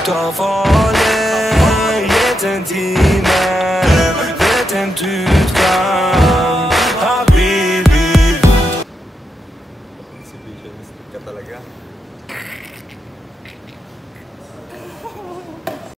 utav alle Gitt en time Vet en utgang Habibi Exhibitionist ka talaga.